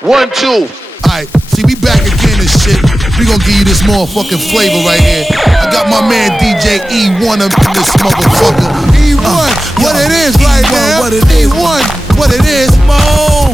One, two. Alright, see, we back again and shit. We gonna give you this motherfucking flavor right here. I got my man DJ E1 up in this motherfucker. E1, uh, what it is right E1, now. what it is. E1, what it is, Mo.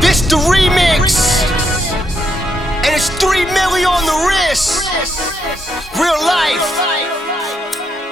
This the remix. And it's three million on the wrist. Real life.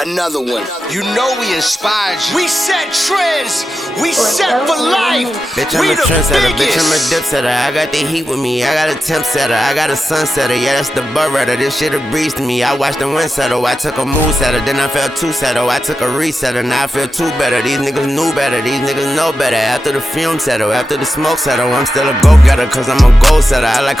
Another one. You know we inspired you. We set trends. We set for life. Bitch, I'm we a trendsetter, bitch, I'm a biggest. dip setter. I got the heat with me, I got a temp setter, I got a sunsetter, yeah, that's the butt redder. This shit a breeze to me. I watched the wind settle, I took a mood setter, then I felt two settle. I took a resetter, now I feel two better. These niggas knew better, these niggas know better. After the fume settle, after the smoke settle, I'm still a go getter, cause I'm a goal setter. I like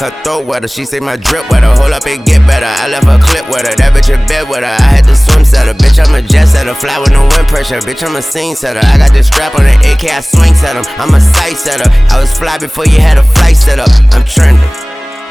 her throat wetter, she say my drip wetter. Hold up, it get better. I left her clip with her, that bitch in bed with her. I had to swim setter, bitch, I'm a jet setter, fly with no wind pressure, bitch, I'm a scene setter. I got this strap on the AK, I swing set 'em. I'm a sight setter. I was fly before you had a flight set up. I'm trending.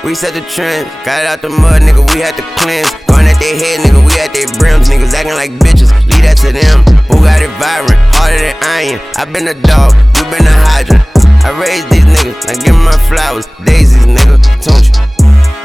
We set the trend, got it out the mud, nigga. We had to cleanse. Going at their head, nigga. We at their brims, niggas acting like bitches. Leave that to them. Who got it vibrant, harder than iron. I been a dog, you been a hydrant. I raised these niggas, I give my flowers. Daisies, nigga, don't you?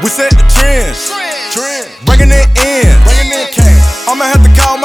We set the trends. Trend. Bringing it in. Bringing in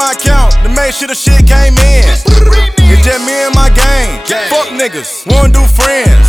my account to make sure the shit came in. It's just me and my gang. Fuck niggas. Wanna do friends.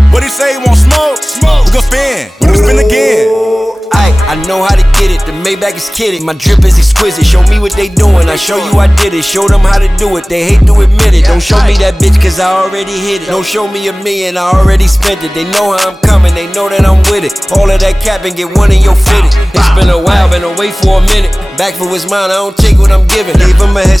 What he say? Want smoke? Smoke. We gon' spin. We gon' spin again. I know how to get it. The Maybach is kidding. My drip is exquisite. Show me what they doing. I show you I did it. Show them how to do it. They hate to admit it. Don't show me that bitch cause I already hit it. Don't show me a million. I already spent it. They know how I'm coming. They know that I'm with it. All of that cap and get one in your fitted. It's been a while, been away for a minute. Back for his mind. I don't take what I'm giving. Gave him a head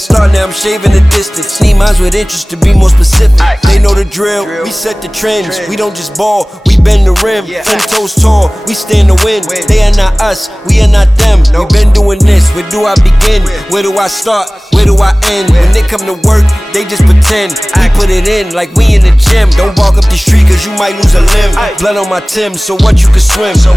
start. Now I'm shaving the distance. Need minds with interest to be more specific. They know the drill. We set the trends. We don't just ball. We bend the rim. Ten toes tall. We stand to win. They are not us, we are not them. We've been doing this, where do I begin? Where do I start? Where do I end? When they come to work, they just pretend. We put it in like we in the gym. Don't walk up the street cause you might lose a limb. Blood on my Tim, so what you can swim. So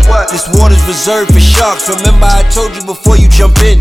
what? This water's reserved for sharks. Remember I told you before you jump in.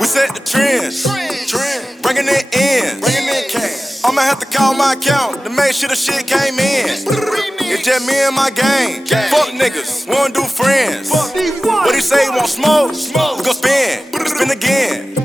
We set the trends. Trend. Bringing it in. Bringing in cash. I'ma have to call my account to make sure the shit came in. It's just me and my gang. Fuck niggas. Wanna do friends. What he say? Want smoke? smoke. We gon' spin. Spin again.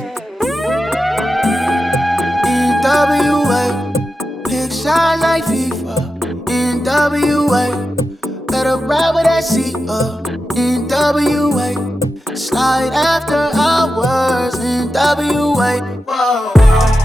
NWA, big shine like FIFA. NWA, better ride with that seat up. Uh, NWA, slide after hours. NWA, whoa.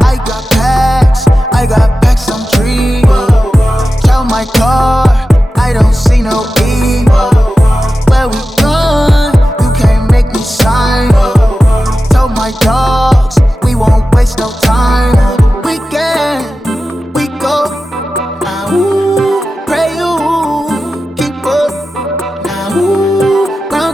I got packs, I got packs, I'm dreaming. Tell my car, I don't see no E. Where we going? You can't make me sign. Tell my dogs,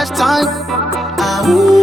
press time. Ah, now,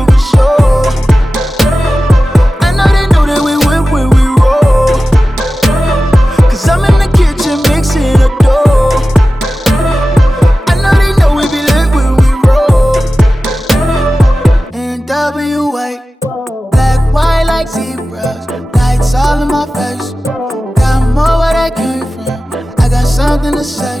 say.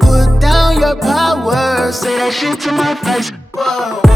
Put down your power, say that shit to my face. Whoa.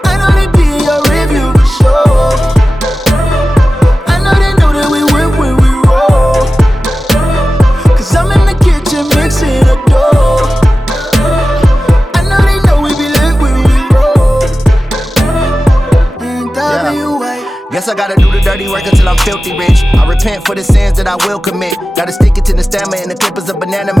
That I will commit. Gotta stick it to the stammer and the banana man. A nigga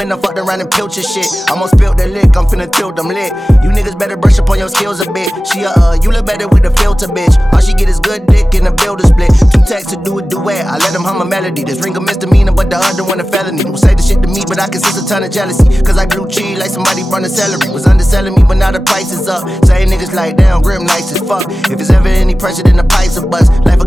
been a fucked around and pilch your shit. Almost spilled the lick, I'm finna tilt them lit. You niggas better brush up on your skills a bit. She a uh, you look better with the filter, bitch. All she get is good dick and a builder split. Two texts to do a duet. I let him hum a melody. This ring a misdemeanor, but the other one a felony. Don't say the shit to me, but I can sense a ton of jealousy. Cause I grew cheese like somebody run a celery. Was underselling me, but now the price is up. Say niggas like damn, grim nice as fuck. If it's ever any pressure, then the price of bust. Life a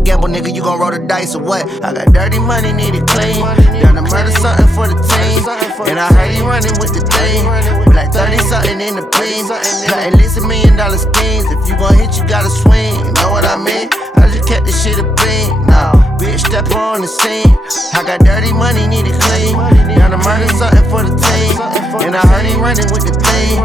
gamble, nigga, you gon' roll the dice or what? I got dirty money, need it clean. To murder something for the team. And I heard he running with the thing. Like 30 something in the. Got at least a million dollar schemes. If you gon' hit, you gotta swing. You know what I mean? I just kept this shit a bean. Now, bitch, step on the scene. I got dirty money, need it clean. Down to murder something for the team. And I heard he running with the thing.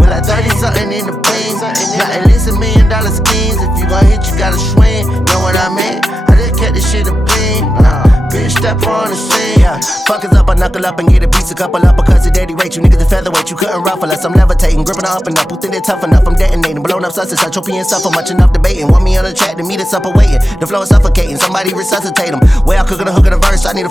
With like 30 something in the. Got at least a million dollar schemes. If you gon' hit, you gotta swing. Know what I mean? Kept this shit a bean. Nah, bitch, step on the scene. Yeah, fuckers up, I knuckle up and get a piece, a couple up because the daddy rate you niggas a featherweight. You couldn't ruffle us. I'm levitating, gripping up and up. Who think they're tough enough? I'm detonating, blowing up success. I trophy and suffer much enough debating. Want me on the track to meet us up waiting. The flow is suffocating. Somebody resuscitate them. I cooking a hook of the verse. I need a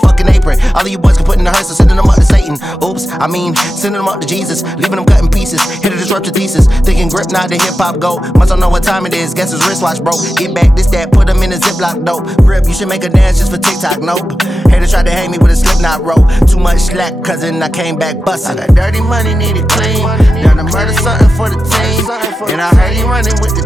fucking apron. All of you boys can put in the hearse, so sending them up to Satan. Oops, I mean sending them up to Jesus, leaving them cutting pieces. Hit a disrupt your thesis. Thinking grip not the hip hop go. Must don't know what time it is. Guess his wristwatch broke. Get back this that. Put them in a ziplock dope. Grip, you should make a dance just for TikTok. Nope. Haters tried to hang me with a slip knot rope. Too much slack, cousin. I came back bustin'. I got dirty money, need it clean. Down to murder something for the team. And I heard he running with the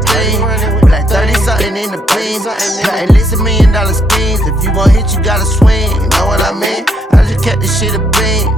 thing. Like 30 something in the plane. Got at least a million dollar schemes. If you gon' hit, you gotta swing. You know what I mean? I just kept this shit a bean.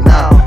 Step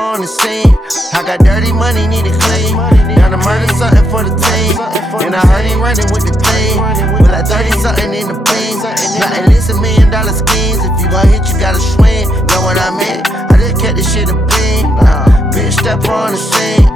on the scene. I got dirty money, need it clean. Got to murder something for the team. And I heard he running with the thing. With like 30 something in the plane. Got at least a million dollar schemes. If you gon' hit, you gotta swing. Know what I mean? I just kept this shit a bean. Now, bitch, step on the scene.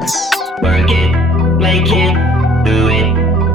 Work it, make it, do it,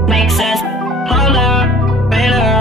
make sense. Harder, better,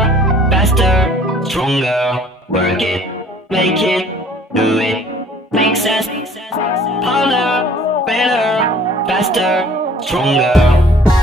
faster, stronger. Work it, make it, do it, make sense. Harder, better, faster, stronger.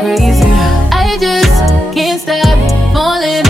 Crazy. I just can't stop falling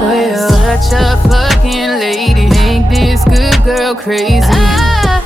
for you. Such a fucking lady. Make this good girl crazy. I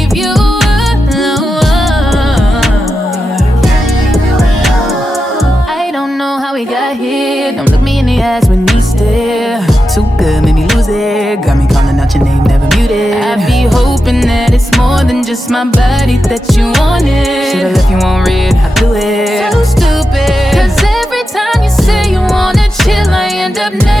just my body that you wanted. Should've left you on red, I blew it. So stupid. Cause every time you say you wanna chill, I end up naked.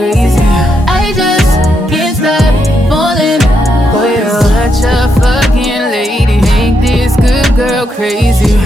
Crazy. I just can't stop falling for you. Such a fucking lady. Make this good girl crazy.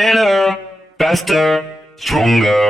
Better, faster, stronger.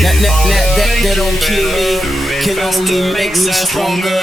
That, that, that, that, that don't kill me, can only make me stronger.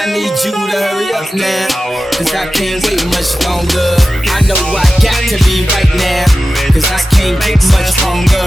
I need you to hurry up now, cause I can't wait much longer. I know I got to be right now, cause I can't get much longer.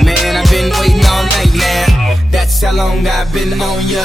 Man, I've been waiting all night now, that's how long I've been on ya.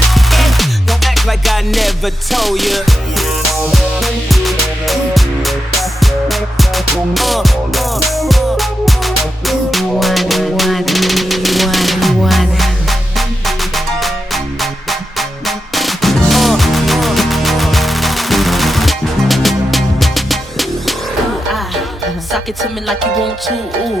Suck it to me like you want to, ooh.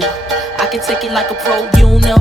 I can take it like a pro, you know.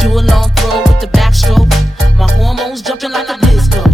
Do a long throw with the backstroke. My hormones jumping like a disco.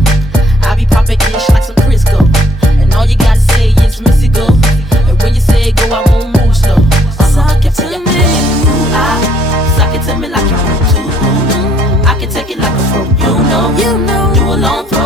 I be popping ish like some Crisco. And all you gotta say is Missy go. And when you say go, I won't move slow. Suck it to me, ah. Suck it to me like you want to, ooh. I can take it like a pro, you know. You know. Do a long throw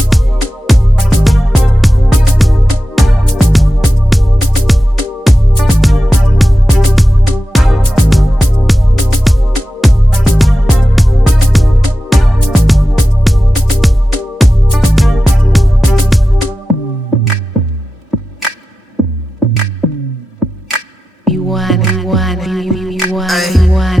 You want, you want, you, you want, you want.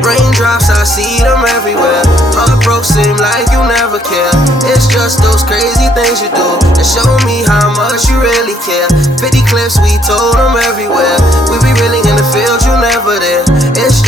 Raindrops, I see them everywhere. Heartbroken seem like you never care. It's just those crazy things you do that show me how much you really care. 50 clips, we told them everywhere. We be really in the field, you never there.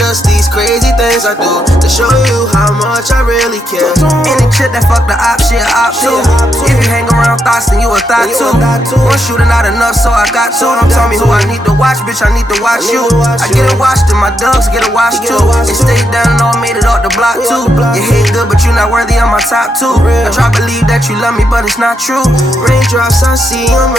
It's just these crazy things I do to show you how much I really care. Any chick that fuck the op, shit op too. If you hang around thoughts, then you a thought too. One shooting not enough, so I got two. Don't tell me who I need to watch, bitch. I need to watch you. I get it washed, and my dogs get it washed too. They stayed down and all made it off the block too. You hate good, but you not worthy of my top two. I try to believe that you love me, but it's not true. Raindrops, I see them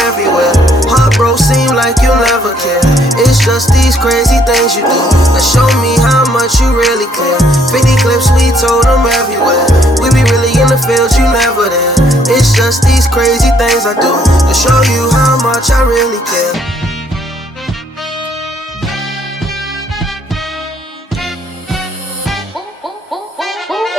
everywhere. Heartbroken seem like you never care. It's just these crazy things you do that show me how much you really care. 50 clips, we told them everywhere. We be really in the field, you never there. It's just these crazy things I do to show you how much I really care.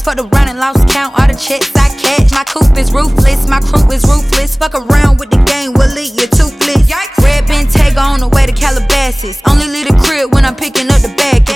Ass. For the running lost count all the checks I catch. My coupe is ruthless, my crew is ruthless. Fuck around with the gang, we'll leave you toothless. Red Bentayga on the way to Calabasas. Only leave the crib when I'm picking up the bag.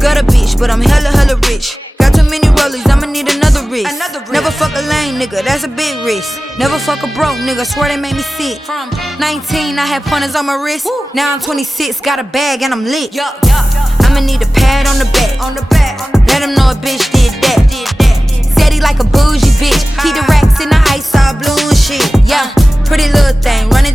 Got a bitch, but I'm hella, hella rich. Got too many rollies, I'ma need another wrist. Never fuck a lame nigga, that's a big risk. Never fuck a broke nigga, swear they made me sick. From 19, I had pointers on my wrist. Now I'm 26, got a bag and I'm lit. I'ma I'ma need a pad on the back. On the back. Let him know a bitch did that. Did that. Said he like a bougie bitch. Keep the racks in the ice all blue and shit. Yeah, pretty little thing, running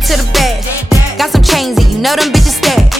to the bag. Got some chains and you know them bitches stack.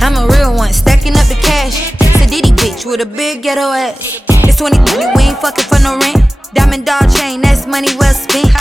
I'm a real one, stacking up the cash. Sadiddy bitch with a big ghetto ass. It's 2020, we ain't fucking for no rent. Diamond dog chain, that's money well spent.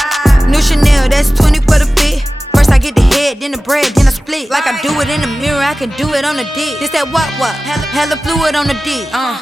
New Chanel, that's 20 for the fit. First I get the head, then the bread, then I split. Like I do it in the mirror, I can do it on the dick. This that what what? Hella, hella fluid on the dick. Uh.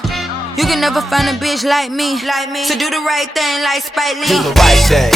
You can never find a bitch like me. Like me. To do the right thing like Spike Lee. Do the right thing.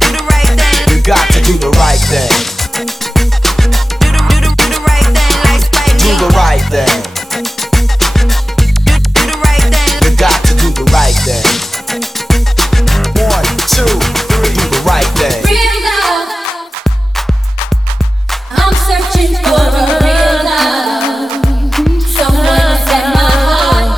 Do the right thing. You got to do the right thing. Do the, do the, do the right thing like Spike Do the right thing.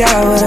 out